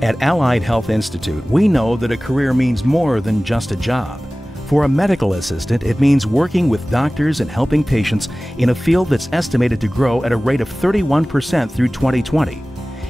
At Allied Health Institute, we know that a career means more than just a job. For a medical assistant, it means working with doctors and helping patients in a field that's estimated to grow at a rate of 31% through 2020.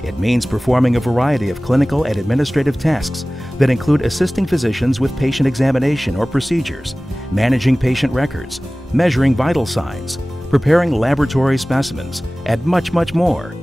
It means performing a variety of clinical and administrative tasks that include assisting physicians with patient examination or procedures, managing patient records, measuring vital signs, preparing laboratory specimens, and much, much more.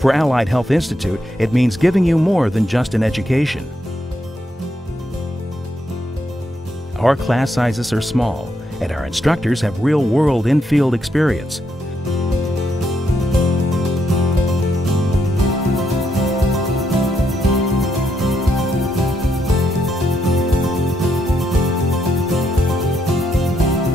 For Allied Health Institute, it means giving you more than just an education. Our class sizes are small, and our instructors have real world in field experience.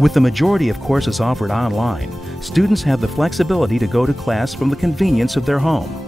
With the majority of courses offered online, students have the flexibility to go to class from the convenience of their home.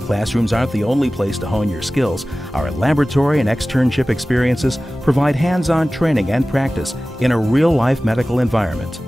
Classrooms aren't the only place to hone your skills. Our laboratory and externship experiences provide hands on training and practice in a real life medical environment.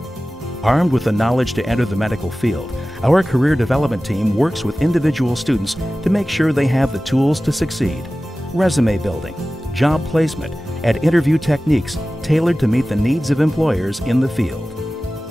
Armed with the knowledge to enter the medical field, our career development team works with individual students to make sure they have the tools to succeed. Resume building, job placement, and interview techniques tailored to meet the needs of employers in the field.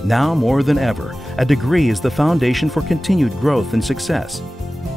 Now more than ever, a degree is the foundation for continued growth and success.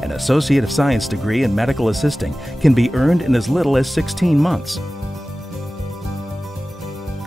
An Associate of Science degree in medical assisting can be earned in as little as 16 months.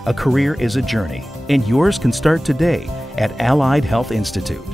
A career is a journey, and yours can start today at Allied Health Institute.